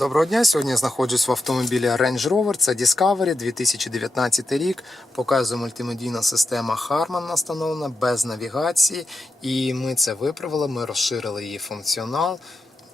Доброго дня. Сьогодні знаходжусь в автомобілі Range Rover. Це Discovery 2019 рік. Показує мультимедійна система Harman настановлена без навігації. І ми це виправили. Ми розширили її функціонал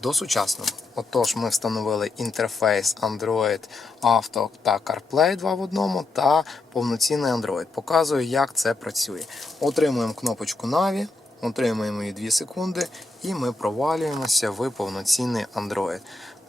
до сучасного. Отож, ми встановили інтерфейс Android Auto та CarPlay 2 в одному та повноцінний Android. Показую, як це працює. Отримуємо кнопочку Navi. Отримуємо її 2 секунди, і ми провалюємося в повноцінний Android.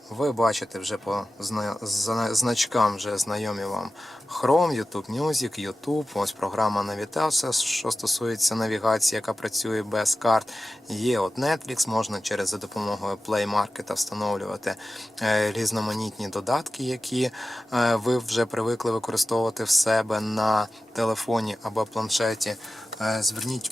Ви бачите вже по зна- зна- значкам вже знайомі вам Chrome, YouTube Music, YouTube, ось програма Navitel, що стосується навігації, яка працює без карт. Є от Netflix, можна через за допомогою Play Market встановлювати е, різноманітні додатки, які е, ви вже привикли використовувати в себе на телефоні або планшеті. Е, Зверніть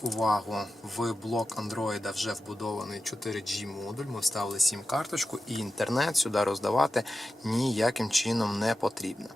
увагу, в блок Android вже вбудований 4G модуль. Ми вставили сім карточку і інтернет сюди роздавати ніяким чином не потрібно.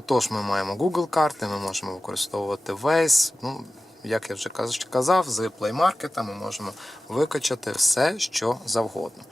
Отож, ми маємо Google карти, ми можемо використовувати Waze. Ну, як я вже казав, з Play Market ми можемо викачати все, що завгодно.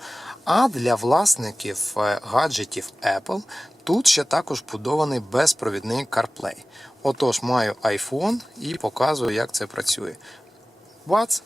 А для власників е, гаджетів Apple тут ще також будований безпровідний CarPlay. Отож, маю iPhone і показую, як це працює. Бац!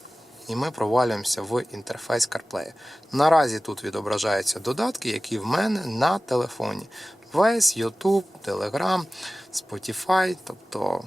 І ми провалюємося в інтерфейс CarPlay. Наразі тут відображаються додатки, які в мене на телефоні. Waze, YouTube, Telegram, Spotify, тобто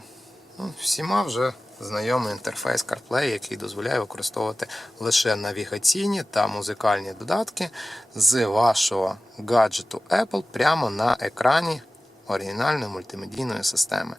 ну, всіма вже знайомий інтерфейс CarPlay, який дозволяє використовувати лише навігаційні та музикальні додатки з вашого гаджету Apple прямо на екрані оригінальної мультимедійної системи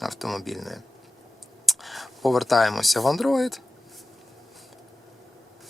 автомобільної. Повертаємося в Android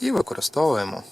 і використовуємо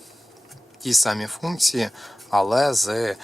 ті самі функції, але з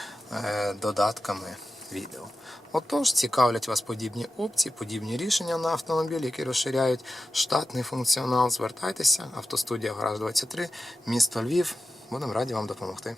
додатками відео. Отож, цікавлять вас подібні опції, подібні рішення на автомобіль, які розширяють штатний функціонал. Звертайтеся, автостудія Гараж 23, місто Львів. Будемо раді вам допомогти.